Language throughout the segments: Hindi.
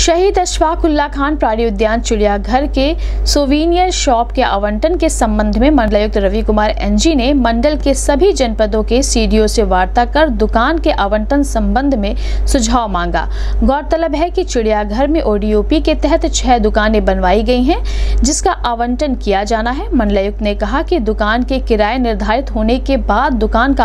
शहीद अशफाकुल्ला खान प्राणी उद्यान चिड़ियाघर के सोवीनियर शॉप के आवंटन के संबंध में मंडलायुक्त रवि कुमार एनजी ने मंडल के सभी जनपदों के सीडीओ से वार्ता कर दुकान के आवंटन संबंध में सुझाव मांगा। गौरतलब है कि चिड़ियाघर में ओडीओपी के तहत छह दुकानें बनवाई गई हैं, जिसका आवंटन किया जाना है। मंडलायुक्त ने कहा कि दुकान के किराए निर्धारित होने के बाद दुकान का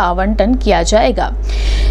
आवंटन किया जाएगा।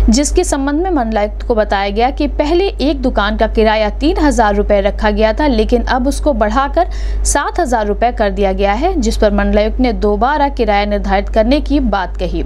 जिसके संबंध में मंडलायुक्त को बताया गया कि पहले एक दुकान का किराया तीन हज़ार रुपए रखा गया था, लेकिन अब उसको बढ़ाकर सात हज़ार रुपए कर दिया गया है, जिस पर मंडलायुक्त ने दोबारा किराया निर्धारित करने की बात कही।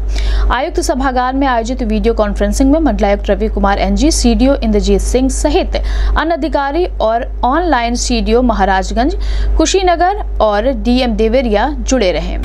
आयुक्त सभागार में आयोजित वीडियो कॉन्फ्रेंसिंग में मंडलायुक्त रवि कुमार एनजी सीडीओ इंद्रजीत सिंह सहित अन्य अधिकारी और ऑनलाइन सीडीओ महाराजगंज, कुशीनगर और डीएम देवेरिया जुड़े रहे।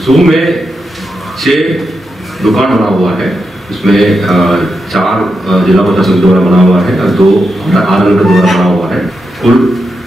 दुकान बना हुआ है। इसमें चार जिला प्रशासन द्वारा बना हुआ है और दो आनंद द्वारा बना हुआ है। कुल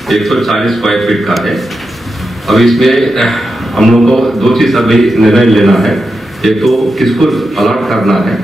140 स्क्वायर फीट का है। अब इसमें हम लोग को दो चीज़ अभी निर्णय लेना है। एक तो किसको अलर्ट करना है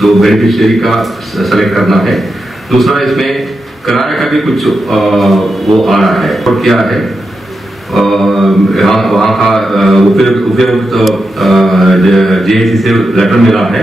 तो बेनिफिशियरी का सेलेक्ट करना है। दूसरा, इसमें किराया का भी कुछ वो आ रहा है, और क्या है? वहाँ का उपयुक्त उपयुक्त जेएसी से लेटर मिला है।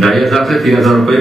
ढाई हज़ार से तीन हज़ार रुपये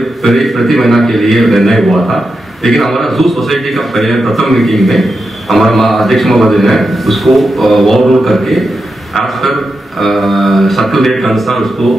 प्रति महीना के लिए निर्णय हुआ था। लेकिन हमारा जू सोसाइटी का पहले प्रथम मीटिंग में हमारा मा- अध्यक्ष महोदय ने उसको वॉल रोल करके एज पर सर्कल रेट के अनुसार उसको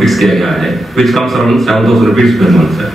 फिक्स किया गया है which comes around seven thousand rupees per month है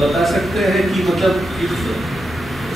बता सकते हैं कि मतलब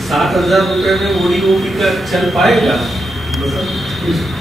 सात हज़ार रुपए में ओडीओपी का चल पाएगा? नहीं,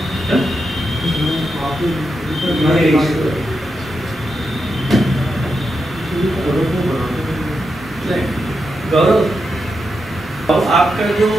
गौरव आपका जो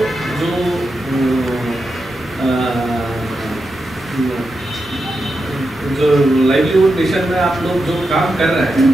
जो जो लाइवलीहुड मिशन में आप लोग जो काम कर रहे हैं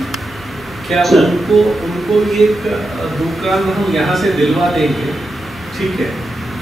क्या। उनको उनको एक दुकान हम यहाँ से दिलवा देंगे ठीक है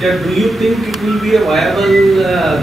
क्या do you think it will be a viable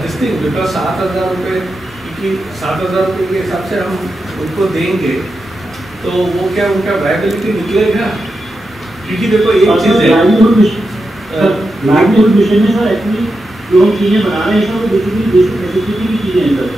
this thing because सात हज़ार रुपये क्योंकि सात हज़ार रुपये के हिसाब से हम उनको देंगे तो वो क्या उनका वायबिलिटी निकलेगा? क्योंकि देखो एक चीज़ है। लाइवलीहुड मिशन में सर एक्चुअली जो हम चीज़ें बना रहे हैं सर वो बेसिकली बेसिक नेसेसिटी की चीज़ें हैं सर।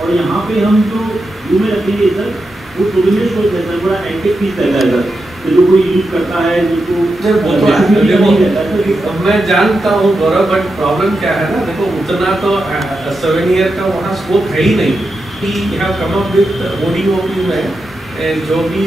और यहाँ पे हम जो व्यू में रखेंगे सर वो सोच है बड़ा एंटिक पीस रहता है सर। तो जो कोई यूज़ करता है जिसको मैं जानता हूँ गौरव बट प्रॉब्लम क्या है ना? देखो उतना तो सेवन ईयर का वहाँ स्कोप है ही नहीं कि यहाँ कम अप विथ ओडीओपी में जो भी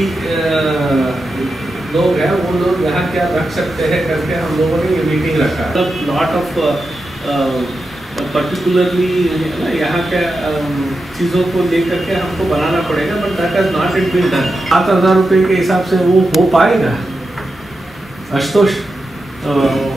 लोग हैं वो लोग यहाँ क्या रख सकते हैं करके हम लोगों ने ये मीटिंग रखा मतलब लॉट ऑफ़ पर्टिकुलरली ना यहाँ के चीज़ों को लेकर के हमको बनाना पड़ेगा but that has not it been done सात हज़ार रुपये के हिसाब से वो हो पाएगा? आशुतोष?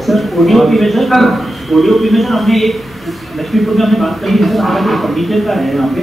सर ओडीओपी में सर ओडीओपी में सर हमने एक लक्ष्मीपुर में हमने बात करी है सर हमारा जो फर्नीचर का है यहाँ पे।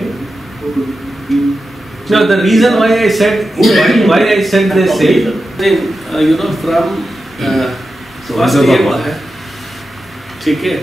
No, the reason why I said why, why I said this say, then uh, you know from uh, ठीक है,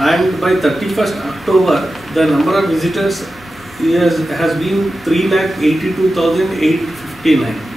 and by 31st October the number of visitors is, has been 3,82,859.